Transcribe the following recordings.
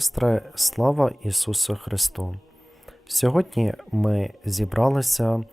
Сестри, слава Ісусу Христу! Сьогодні ми зібралися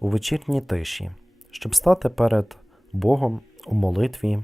у вечірній тиші, щоб стати перед Богом у молитві.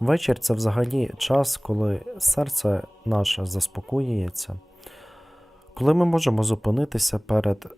Вечір це взагалі час, коли серце наше заспокоюється, коли ми можемо зупинитися перед,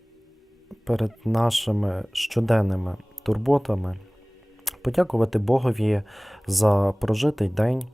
перед нашими щоденними турботами, подякувати Богові за прожитий день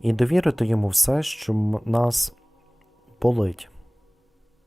і довірити йому все, що нас болить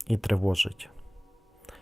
і тривожить.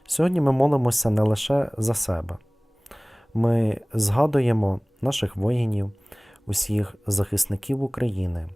Сьогодні ми молимося не лише за себе, ми згадуємо наших воїнів, усіх захисників України,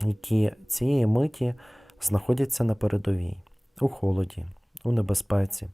які цієї миті знаходяться на передовій, у холоді, у небезпеці,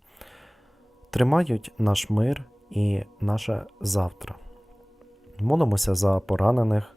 тримають наш мир і наше завтра. Молимося за поранених,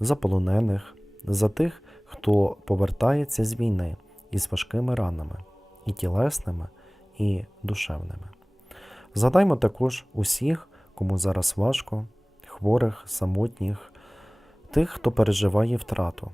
за полонених, за тих, хто повертається з війни із важкими ранами, і тілесними, і душевними. Згадаймо також усіх, кому зараз важко, хворих, самотніх, тих, хто переживає втрату,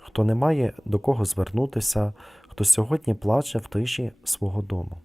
хто не має до кого звернутися, хто сьогодні плаче в тиші свого дому.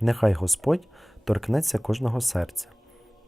Нехай Господь торкнеться кожного серця,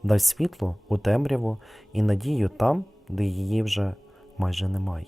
дай світло у темряву і надію там, де її вже майже немає.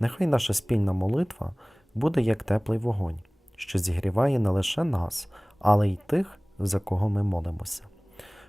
Нехай наша спільна молитва буде як теплий вогонь, що зігріває не лише нас, але й тих, за кого ми молимося.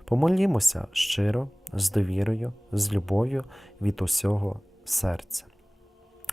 Помолімося щиро, з довірою, з любов'ю від усього серця.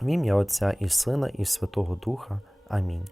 В ім'я Отця і Сина, і Святого Духа. Амінь.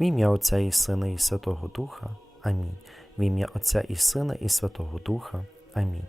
В ім'я Отця і Сина, і Святого Духа. Амінь. В ім'я Отця і Сина, і Святого Духа. Амінь.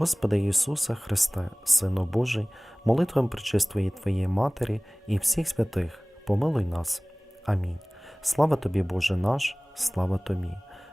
Господи Ісусе Христе, Сину Божий, молитвам причистої Твоєї Матері і всіх святих, помилуй нас. Амінь. Слава тобі, Боже наш, слава тобі,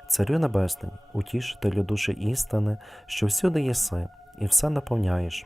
Царю Небесний, утішителю душі істини, що всюди єси і все наповняєш.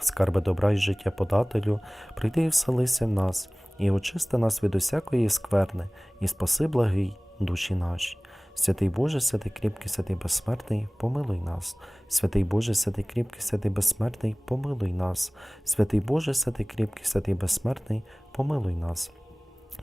Скарби добра й життя подателю, прийди і вселися в нас, і очисти нас від усякої скверни, і спаси благий душі наші. Святий Боже, святий кріпкий, святий безсмертний, помилуй нас. Святий Боже, святий кріпкий, святий безсмертний, помилуй нас. Святий Боже, святий кріпкий, святий безсмертний, помилуй нас.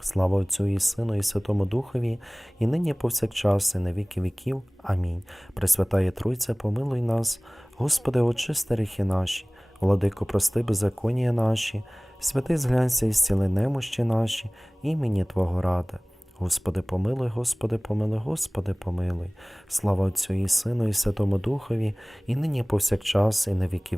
Слава Отцю і Сину, і Святому Духові, і нині повсякчас, і на віки віків. Амінь. Пресвятає Тройця, помилуй нас, Господи, очисти ріхи наші, Владико, прости беззаконія наші, святий зглянься і зціли немощі наші, імені Твого ради. Господи, помилуй, Господи, помилуй, Господи, помилуй. Слава Отцю і Сину, і Святому Духові, і нині повсякчас, і на віки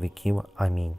віків. Амінь.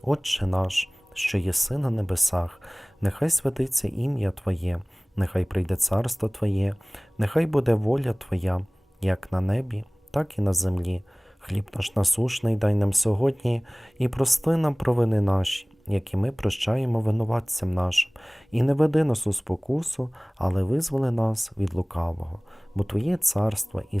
Отче наш, що єси на небесах, нехай святиться ім'я Твоє, нехай прийде царство Твоє, нехай буде воля Твоя, як на небі, так і на землі. Хліб наш насушний дай нам сьогодні, і прости нам провини наші, які ми прощаємо винуватцям нашим, і не веди нас у спокусу, але визволи нас від лукавого. Бо Твоє царство і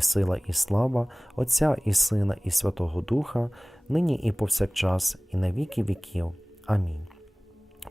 сила, і слава, Отця і Сина, і Святого Духа, нині і повсякчас, і на віки віків. Амінь.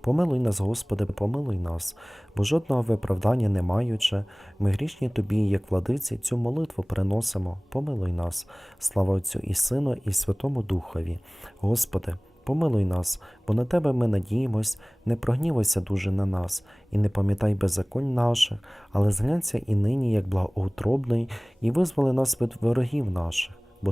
Помилуй нас, Господи, помилуй нас, бо жодного виправдання не маючи, ми грішні Тобі, як владиці, цю молитву приносимо. Помилуй нас, слава Отцю і Сину, і Святому Духові. Господи, помилуй нас, бо на Тебе ми надіємось, не прогнівайся дуже на нас, і не пам'ятай беззаконь наших, але зглянься і нині, як благоутробний, і визволи нас від ворогів наших. Бо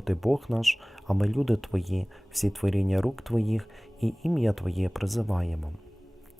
ти Бог наш, а ми люди Твої, всі творіння рук Твоїх, і ім'я Твоє призиваємо.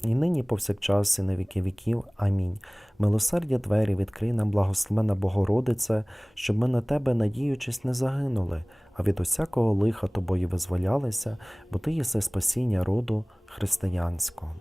І нині повсякчас, і на віки віків. Амінь. Милосердя двері відкрий нам, благословена Богородице, щоб ми на Тебе, надіючись, не загинули, а від усякого лиха Тобою визволялися, бо Ти єси спасіння роду християнського.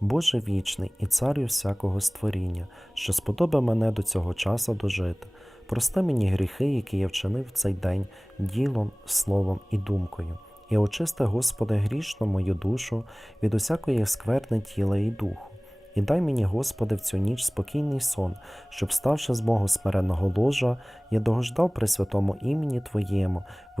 Боже вічний і царю всякого створіння, що сподоба мене до цього часу дожити. Прости мені гріхи, які я вчинив в цей день ділом, словом і думкою, і очисти, Господи, грішно мою душу від усякої скверни тіла і духу. І дай мені, Господи, в цю ніч спокійний сон, щоб, ставши з мого смиреного ложа, я догождав при святому імені Твоєму в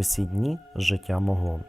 усі дні життя мого,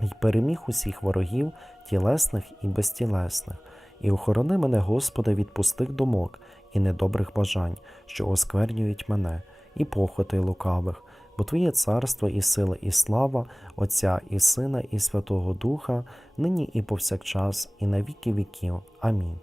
і переміг усіх ворогів, тілесних і безтілесних, і охорони мене, Господи, від пустих думок і недобрих бажань, що осквернюють мене, і похоти лукавих, бо Твоє царство і сила, і слава Отця і Сина, і Святого Духа, нині і повсякчас, і на віки віків. Амінь.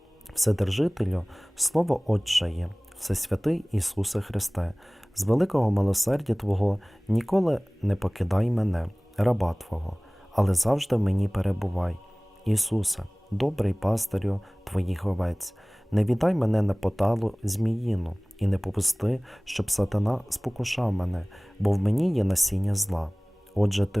Вседержителю, Слово Отче є, Всесвятий Ісусе Христе, з великого милосердя Твого ніколи не покидай мене, раба Твого, але завжди в мені перебувай. Ісусе, добрий пастирю Твоїх овець, не віддай мене на поталу зміїну, і не попусти, щоб сатана спокушав мене, бо в мені є насіння зла. Отже, ти,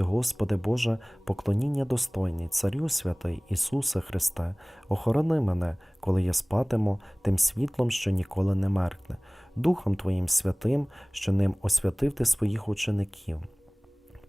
Господи Боже, поклоніння достойний, Царю святий, Ісусе Христе, охорони мене, коли я спатиму тим світлом, що ніколи не меркне, Духом Твоїм святим, що ним освятив ти своїх учеників.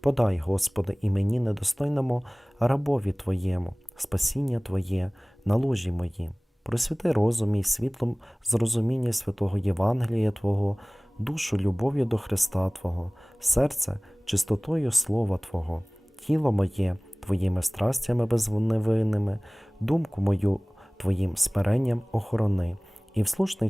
Подай, Господи, і мені недостойному рабові Твоєму, спасіння Твоє на ложі моїм. Просвіти розум мій світлом зрозуміння святого Євангелія Твого, душу любов'ю до Христа Твого, серце чистотою Слова Твого, тіло моє Твоїми страстями безневинними, думку мою Твоїм смиренням охорони, і в слушний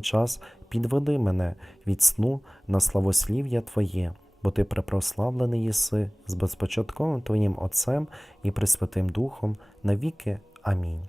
час підведи мене від сну на славослів'я Твоє, бо Ти препрославлений єси з безпочатковим Твоїм Отцем і Пресвятим Духом навіки. Амінь.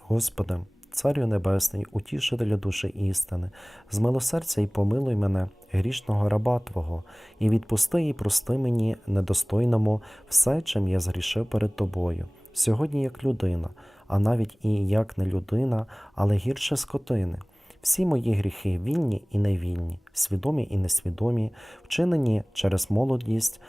Господи, Царю Небесний, утішителю душі істини, з милосердя й помилуй мене, грішного раба Твого, і відпусти і прости мені, недостойному, все, чим я згрішив перед Тобою, сьогодні як людина, а навіть і як не людина, але гірше скотини. Всі мої гріхи вільні і невільні, свідомі і несвідомі, вчинені через молодість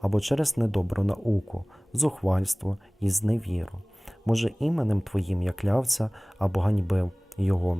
або через недобру науку, зухвальство і зневіру. Може, іменем Твоїм я клявся або ганьбив його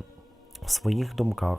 в своїх думках,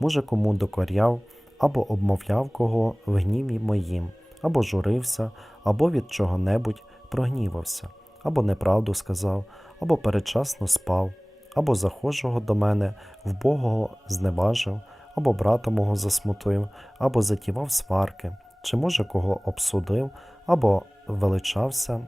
може, кому докоряв або обмовляв кого в гніві моїм, або журився, або від чого-небудь прогнівався, або неправду сказав, або передчасно спав, або захожого до мене вбогого зневажив, або брата мого засмутив, або затівав сварки, чи, може, кого обсудив, або величався,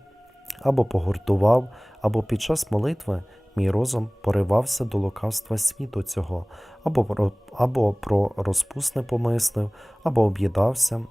або погуртував, або під час молитви мій розум поривався до лукавства світу цього, або про, або про розпусне помислив, або об'їдався,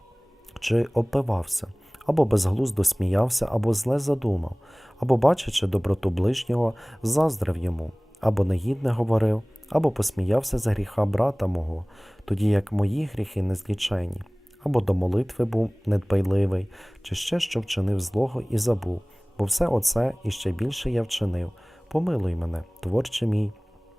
чи опивався, або безглуздо сміявся, або зле задумав, або, бачачи доброту ближнього, заздрив йому, або негідне говорив, або посміявся за гріха брата мого, тоді як мої гріхи незлічені, або до молитви був недбайливий, чи ще що вчинив злого і забув, бо все оце і ще більше я вчинив. Помилуй мене, творче мій,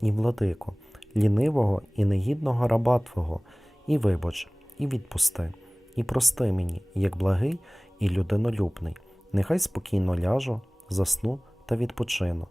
і владико, лінивого і негідного раба Твого, і вибач, і відпусти, і прости мені, як благий і людинолюбний. Нехай спокійно ляжу, засну та відпочину.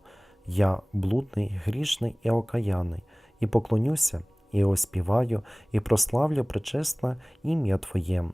Я блудний, грішний і окаяний, і поклонюся, і оспіваю, і прославлю причесне ім'я Твоє,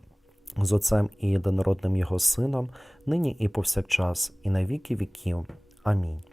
з Отцем і єдинородним Його Сином, нині і повсякчас, і на віки віків. Амінь.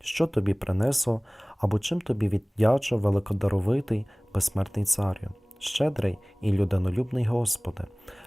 Що тобі принесо, або чим тобі віддячу великодаровитий, безсмертний царю, щедрий і людинолюбний Господи,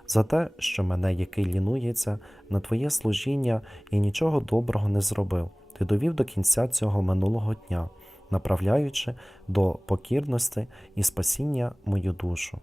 за те, що мене, який лінується, на Твоє служіння і нічого доброго не зробив, ти довів до кінця цього минулого дня, направляючи до покірності і спасіння мою душу.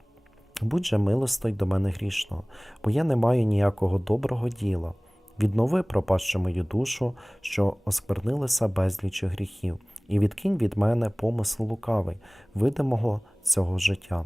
Будь же милостой до мене грішного, бо я не маю ніякого доброго діла. Віднови пропащу мою душу, що осквернилися безліч гріхів, і відкинь від мене помисл лукавий, видимого цього життя.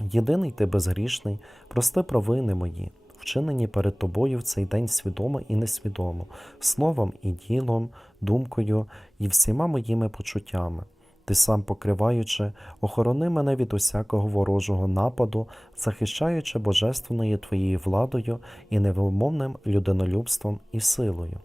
Єдиний ти безгрішний, прости провини мої, вчинені перед тобою в цей день свідомо і несвідомо, словом і ділом, думкою і всіма моїми почуттями. Ти сам покриваючи, охорони мене від усякого ворожого нападу, захищаючи божественною твоєю владою і невимовним людинолюбством і силою.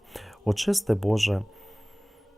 Очисти, Боже,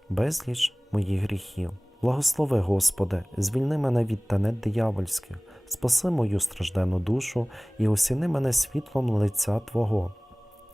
безліч моїх гріхів. Благослови, Господи, звільни мене від тенет диявольських, спаси мою страждену душу і осіни мене світлом лиця Твого.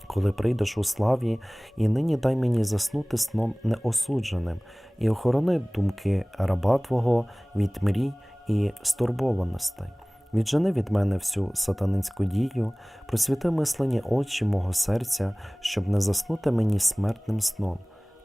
Коли прийдеш у славі, і нині дай мені заснути сном неосудженим, і охорони думки раба Твого від мрій і стурбованостей. Віджени від мене всю сатанинську дію, просвіти мислені очі мого серця, щоб не заснути мені смертним сном.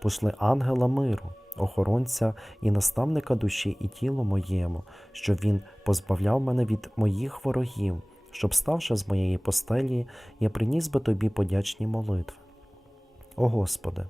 Пошли ангела миру, охоронця і наставника душі і тілу моєму, щоб він позбавляв мене від моїх ворогів, щоб, ставши з моєї постелі, я приніс би тобі подячні молитви. О Господи,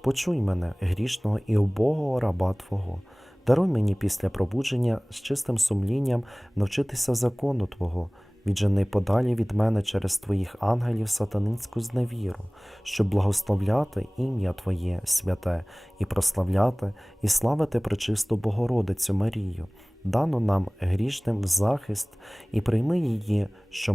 почуй мене, грішного і убогого раба Твого. Даруй мені після пробудження з чистим сумлінням навчитися закону Твого, віджени подалі від мене через Твоїх ангелів сатанинську зневіру, щоб благословляти ім'я Твоє святе і прославляти, і славити пречисту Богородицю Марію, дану нам грішним в захист, і прийми її, що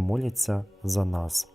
моляться за нас.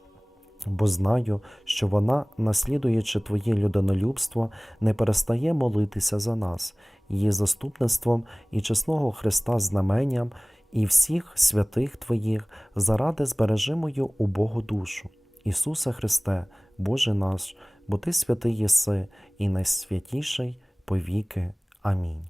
Бо знаю, що вона, наслідуючи Твоє людинолюбство, не перестає молитися за нас, її заступництвом і чесного Христа знаменням, і всіх святих Твоїх заради збережи мою убогу душу. Ісусе Христе, Боже наш, бо Ти святий єси і найсвятіший повіки. Амінь.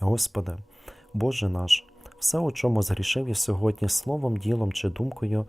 Господи, Боже наш, все, у чому згрішив я сьогодні словом, ділом чи думкою,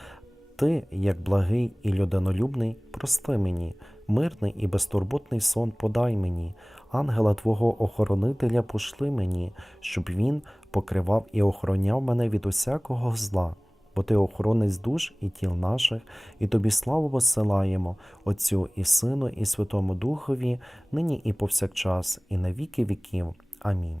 ти, як благий і людинолюбний, прости мені, мирний і безтурботний сон подай мені, ангела Твого охоронителя пошли мені, щоб він покривав і охороняв мене від усякого зла. Бо ти охоронець душ і тіл наших, і тобі славу посилаємо, Отцю і Сину, і Святому Духові, нині і повсякчас, і на віки віків. Амінь.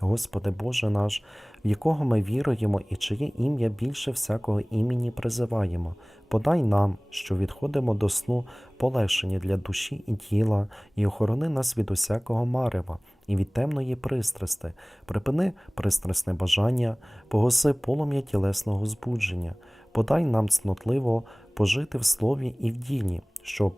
Господи Боже наш, в якого ми віруємо і чиє ім'я більше всякого імені призиваємо, подай нам, що відходимо до сну, полегшення для душі і тіла, і охорони нас від усякого марева і від темної пристрасти, припини пристрасне бажання, погаси полум'я тілесного збудження, подай нам цнотливо пожити в слові і в ділі, щоб,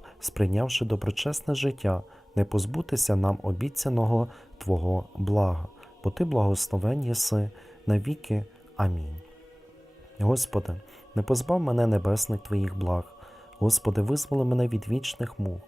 сприйнявши доброчесне життя, не позбутися нам обіцяного Твого блага бо Ти благословен єси навіки. Амінь. Господи, не позбав мене небесних Твоїх благ, Господи, визволи мене від вічних мук.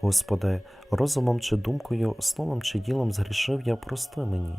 Господи, розумом чи думкою, словом чи ділом згрішив я, прости мені.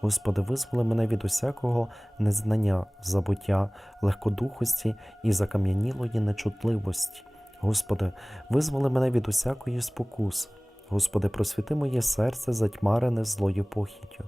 Господи, визволи мене від усякого незнання, забуття, легкодухості і закам'янілої нечутливості. Господи, визволи мене від усякої спокуси. Господи, просвіти моє серце, затьмарене злою похіттю.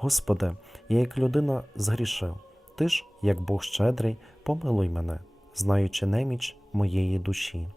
Господи, я як людина згрішив, Ти ж, як Бог щедрий, помилуй мене, знаючи неміч моєї душі.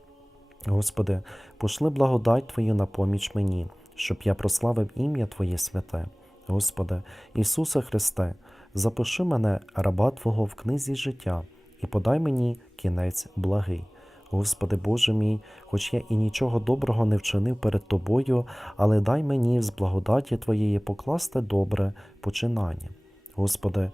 Господи, пошли благодать Твою на поміч мені, щоб я прославив ім'я Твоє святе. Господи, Ісусе Христе, запиши мене, раба Твого, в книзі життя, і подай мені кінець благий. Господи Боже мій, хоч я і нічого доброго не вчинив перед Тобою, але дай мені з благодаті Твоєї покласти добре починання. Господи,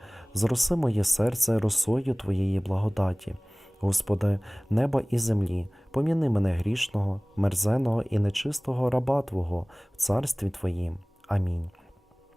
зроси моє серце росою Твоєї благодаті. Господи, неба і землі, поміни мене грішного, мерзеного і нечистого раба Твого в царстві Твоїм. Амінь.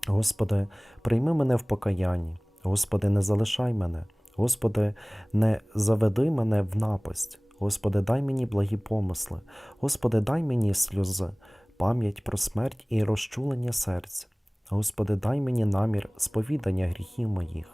Господи, прийми мене в покаянні, Господи, не залишай мене, Господи, не заведи мене в напасть. Господи, дай мені благі помисли, Господи, дай мені сльози, пам'ять про смерть і розчулення серця. Господи, дай мені намір сповідання гріхів моїх.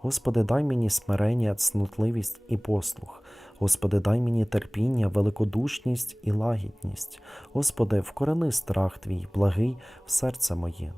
Господи, дай мені смирення, цнутливість і послух. Господи, дай мені терпіння, великодушність і лагідність. Господи, вкорени страх Твій, благий в серце моє.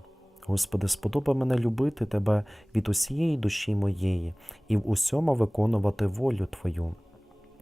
Господи, сподоба мене любити Тебе від усієї душі моєї і в усьому виконувати волю Твою.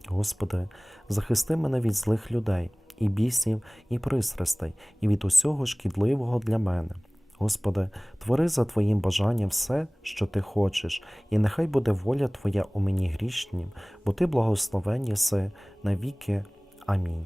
Господи, захисти мене від злих людей, і бісів, і пристрастей, і від усього шкідливого для мене. Господи, твори за Твоїм бажанням все, що Ти хочеш, і нехай буде воля Твоя у мені грішнім, бо Ти благословен єси навіки. Амінь.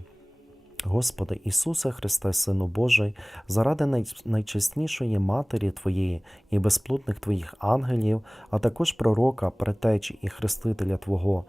Господи Ісусе Христе, Сину Божий, заради най- найчеснішої Матері Твоєї і безплутних Твоїх ангелів, а також пророка, претечі і хрестителя Твого,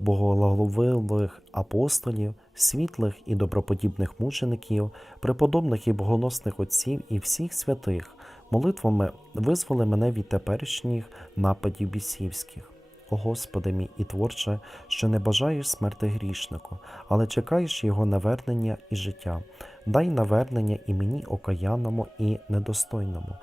боголовливих апостолів, світлих і доброподібних мучеників, преподобних і богоносних отців і всіх святих, молитвами визволи мене від теперішніх нападів бісівських. О Господи мій і творче, що не бажаєш смерти грішнику, але чекаєш його навернення і життя. Дай навернення і мені окаянному і недостойному.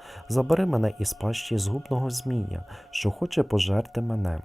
Забери мене із пащі згубного змія, що хоче пожерти мене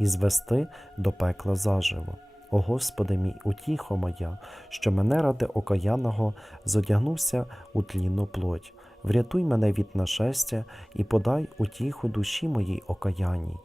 і звести до пекла заживо. О Господи мій, утіхо моя, що мене ради окаянного зодягнувся у тлінну плоть. Врятуй мене від нашестя і подай утіху душі моїй окаянній.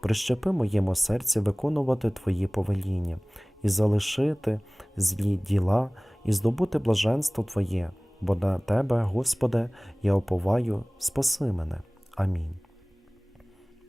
Прищепи моєму серці виконувати Твої повеління і залишити злі діла, і здобути блаженство Твоє, бо на Тебе, Господи, я оповаю, спаси мене. Амінь.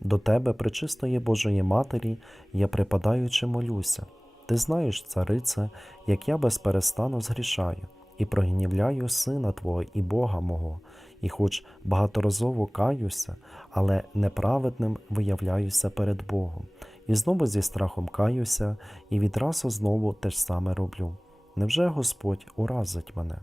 До Тебе, пречистої Божої Матері, я припадаючи молюся. Ти знаєш, царице, як я безперестану згрішаю, і прогнівляю Сина Твого і Бога мого, і хоч багаторазово каюся, але неправедним виявляюся перед Богом, і знову зі страхом каюся, і відразу знову те ж саме роблю. Невже Господь уразить мене?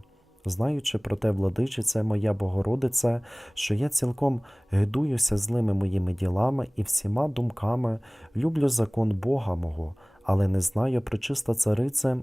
Знаючи про те, владичице моя Богородице, що я цілком гидуюся злими моїми ділами і всіма думками, люблю закон Бога мого, але не знаю, причиста царице,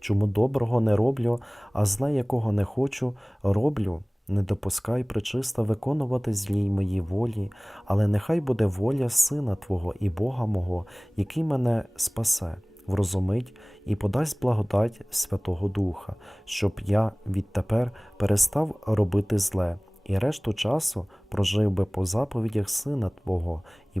чому доброго не роблю, а зле, якого не хочу, роблю. Не допускай причиста виконувати злій моїй волі, але нехай буде воля Сина Твого і Бога мого, який мене спасе, врозумить і подасть благодать Святого Духа, щоб я відтепер перестав робити зле, і решту часу прожив би по заповідях Сина Твого і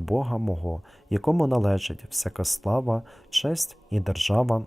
Бога мого, якому належить всяка слава, честь і держава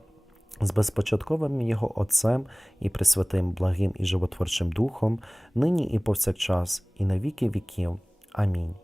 з безпочатковим його Отцем і Пресвятим благим і животворчим Духом, нині і повсякчас, і на віки віків. Амінь.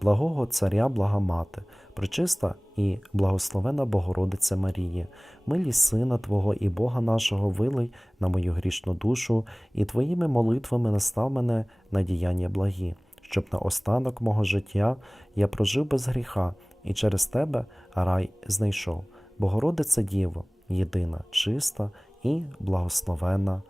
Благого Царя, блага Мати, пречиста і благословена Богородице Марії, милість Сина Твого і Бога нашого вилий на мою грішну душу, і Твоїми молитвами настав мене на діяння благі, щоб на останок мого життя я прожив без гріха і через Тебе рай знайшов. Богородице Діво, єдина, чиста і благословена.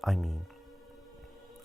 Амінь.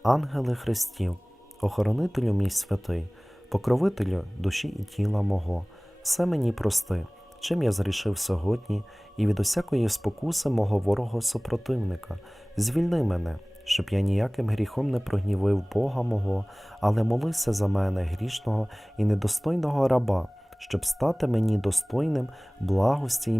Ангели Христів, охоронителю мій святий, покровителю душі і тіла мого, все мені прости, чим я зрішив сьогодні, і від усякої спокуси мого ворога супротивника, звільни мене, щоб я ніяким гріхом не прогнівив Бога мого, але молися за мене, грішного і недостойного раба, щоб стати мені достойним благості і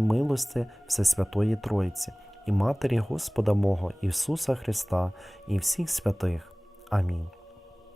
милості Всесвятої Тройці, і Матері Господа мого Ісуса Христа, і всіх святих. Амінь.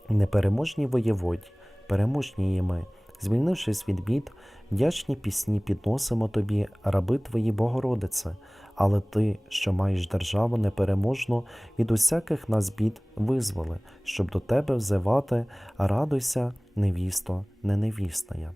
Непереможні воєводі, переможні ми, звільнившись від бід, вдячні пісні підносимо тобі, раби твої Богородице, але ти, що маєш державу непереможну, від усяких нас бід визволи, щоб до тебе взивати, радуйся, невісто, не невістая.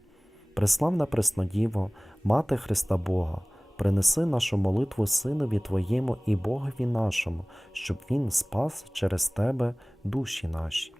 Преславна Преснодіво, Мати Христа Бога, принеси нашу молитву Синові Твоєму і Богові нашому, щоб Він спас через Тебе душі наші.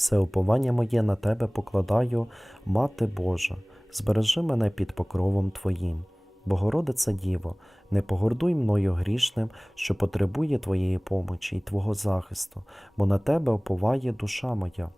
Все уповання моє на Тебе покладаю, Мати Божа, збережи мене під покровом Твоїм. Богородице Діво, не погордуй мною грішним, що потребує Твоєї помочі і Твого захисту, бо на Тебе уповає душа моя,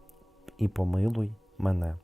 і помилуй мене.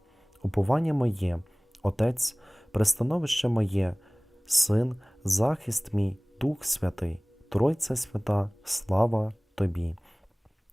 Уповання моє, Отець, пристановище моє, Син, захист мій, Дух Святий, Тройця Свята, слава Тобі.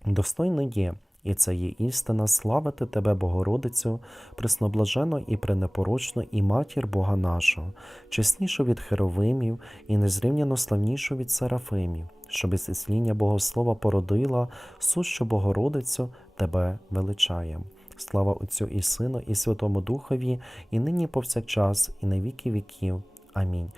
Достойно є, і це є істина, славити Тебе, Богородицю, пресноблажено і пренепорочно, і матір Бога нашого, чеснішу від херовимів і незрівняно славнішу від серафимів, щоб із ісління Богослова породила, сущу Богородицю Тебе величаєм. Слава Отцю і Сину, і Святому Духові, і нині повсякчас, і на віки віків. Амінь.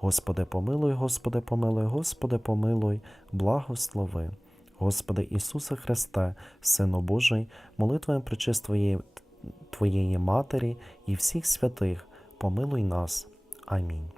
Господи, помилуй, Господи, помилуй, Господи, помилуй, благослови. Господи Ісусе Христе, Сину Божий, молитвами причистої Твоєї Матері і всіх святих, помилуй нас. Амінь.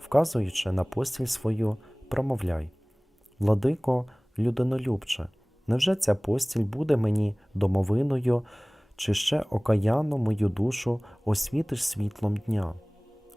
Вказуючи на постіль свою, промовляй. Владико, людинолюбче, невже ця постіль буде мені домовиною, чи ще окаяно мою душу освітиш світлом дня?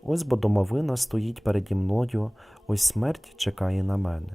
Ось бо домовина стоїть переді мною, ось смерть чекає на мене.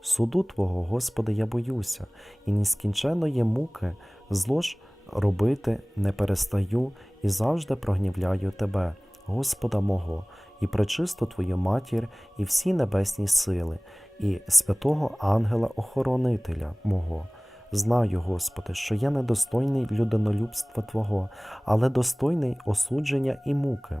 Суду Твого, Господи, я боюся, і нескінченної муки зло ж робити не перестаю і завжди прогнівляю Тебе, Господа мого, і пречисту Твою матір, і всі небесні сили, і святого ангела-охоронителя мого. Знаю, Господи, що я недостойний людинолюбства Твого, але достойний осудження і муки.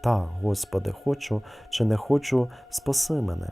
Та, Господи, хочу чи не хочу, спаси мене.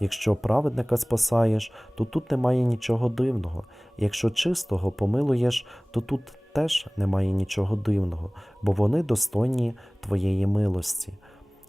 Якщо праведника спасаєш, то тут немає нічого дивного. Якщо чистого помилуєш, то тут теж немає нічого дивного, бо вони достойні твоєї милості.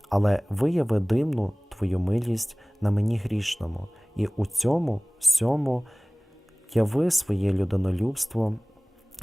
Але вияви дивну твою милість на мені грішному, і у цьому сьому яви своє людинолюбство,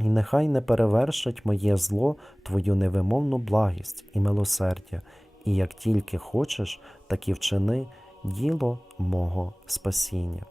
і нехай не перевершить моє зло твою невимовну благість і милосердя, і як тільки хочеш, так і вчини діло мого спасіння.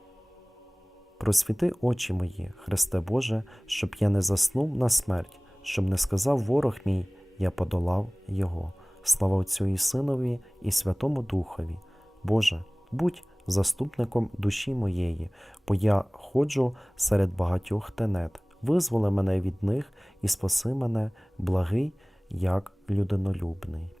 Просвіти очі мої, Христе Боже, щоб я не заснув на смерть, щоб не сказав ворог мій, я подолав його. Слава Отцю і Синові і Святому Духові. Боже, будь заступником душі моєї, бо я ходжу серед багатьох тенет. Визволи мене від них і спаси мене, благий, як людинолюбний.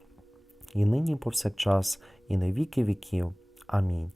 І нині повсякчас, і на віки віків. Амінь.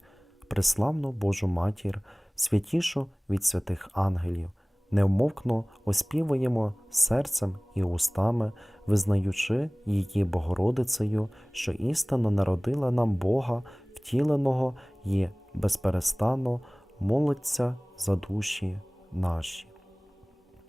Преславну Божу Матір, святішу від святих ангелів, невмовкно оспівуємо серцем і устами, визнаючи її Богородицею, що істинно народила нам Бога, втіленого і безперестанно молиться за душі наші.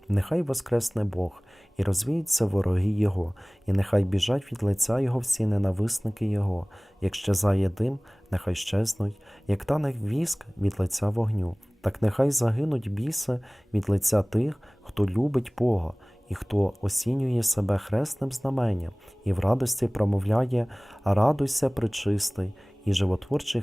Нехай воскресне Бог і розвіються вороги Його, і нехай біжать від лиця Його всі ненависники Його, як щезає дим, нехай щезнуть, як тане віск від лиця вогню, так нехай загинуть біси від лиця тих, хто любить Бога, і хто осінює себе хресним знаменням, і в радості промовляє, радуйся, причистий, і животворчий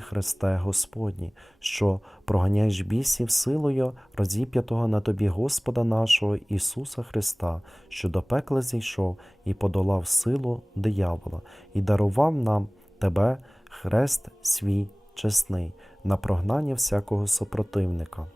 Христе Господній, що проганяєш бісів силою розіп'ятого на тобі Господа нашого Ісуса Христа, що до пекла зійшов і подолав силу диявола, і дарував нам Тебе хрест свій чесний, на прогнання всякого супротивника.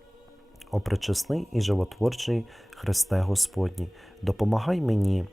О пречесний і животворчий Христе Господній, допомагай мені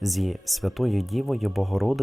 зі Святою Дівою Богороди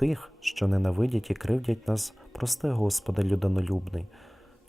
тих, що ненавидять і кривдять нас, прости, Господи, людинолюбний,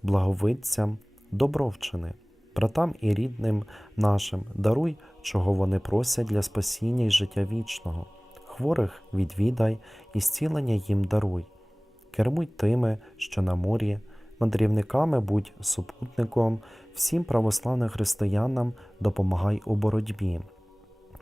благовидцям добровчини, братам і рідним нашим, даруй, чого вони просять для спасіння і життя вічного, хворих відвідай і зцілення їм даруй, кермуй тими, що на морі, мандрівниками будь супутником, всім православним християнам допомагай у боротьбі.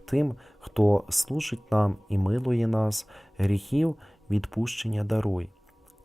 Тим, хто служить нам і милує нас, гріхів відпущення даруй,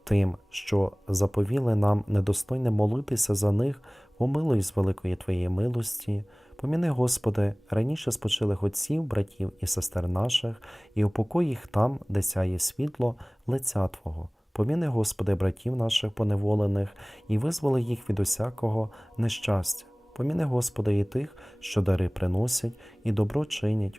тим, що заповіли нам недостойне молитися за них, помилуй з великої Твоєї милості, поміни, Господи, раніше спочилих отців, братів і сестер наших, і упокой їх там, де сяє світло лиця Твого. Поміни, Господи, братів наших поневолених, і визволи їх від усякого нещастя. Поміни, Господи, і тих, що дари приносять і добро чинять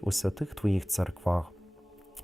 у святих Твоїх церквах.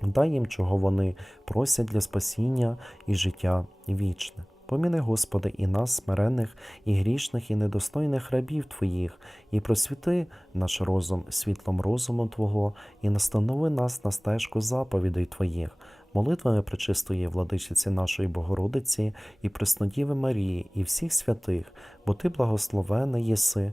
Дай їм, чого вони просять для спасіння і життя вічне. Поміни, Господи, і нас, смирених, і грішних, і недостойних рабів Твоїх, і просвіти наш розум світлом розуму Твого, і настанови нас на стежку заповідей Твоїх, молитвами пречистої владичиці нашої Богородиці і Преснодіви Марії, і всіх святих, бо Ти благословений єси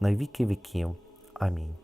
на віки віків. Амінь.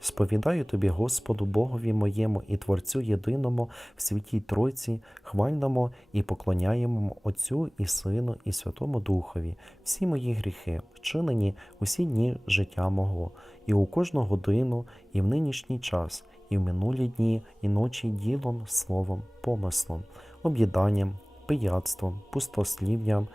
Сповідаю тобі, Господу, Богові моєму і Творцю єдиному в святій Тройці, хвальному і поклоняємому Отцю і Сину, і Святому Духові, всі мої гріхи, вчинені усі дні життя мого, і у кожну годину, і в нинішній час, і в минулі дні, і ночі ділом, словом, помислом, об'їданням, пияцтвом, пустослів'ям,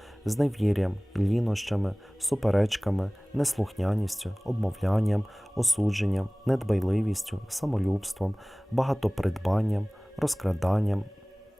зневір'ям, лінощами, суперечками, неслухняністю, обмовлянням, осудженням, недбайливістю, самолюбством, багатопридбанням, розкраданням,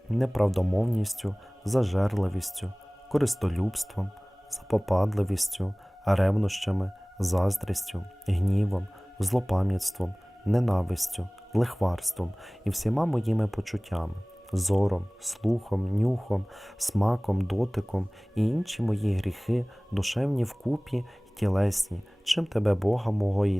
неправдомовністю, зажерливістю, користолюбством, запопадливістю, ревнощами, заздрістю, гнівом, злопам'ятством, ненавистю, лихварством і всіма моїми почуттями зором, слухом, нюхом, смаком, дотиком і інші мої гріхи, душевні вкупі й тілесні, чим тебе Бога мого і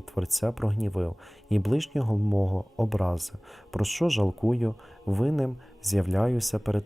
Творця прогнівив, і ближнього мого образив, про що жалкую, винним з'являюся перед.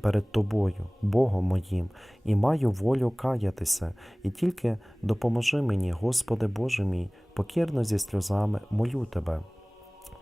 Перед тобою, Богом моїм, і маю волю каятися, і тільки допоможи мені, Господи Боже мій, покірно зі сльозами молю Тебе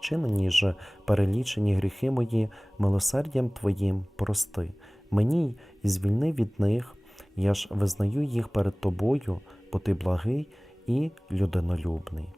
вчинені ж перелічені гріхи мої, милосердям Твоїм прости. Мені й звільни від них, я ж визнаю їх перед Тобою, бо Ти благий і людинолюбний.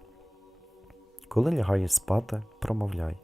Коли лягаєш спати, промовляй.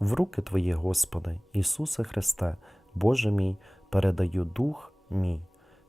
В руки Твої, Господи, Ісусе Христе, Боже мій, передаю дух мій.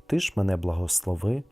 Ти ж мене благослови,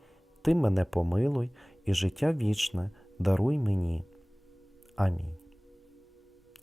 Ти мене помилуй і життя вічне даруй мені. Амінь.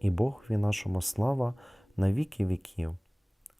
І Богові нашому слава на віки віків.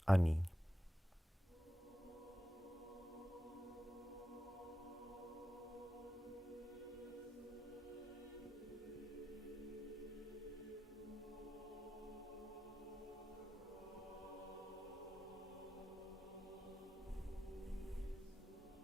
Амінь.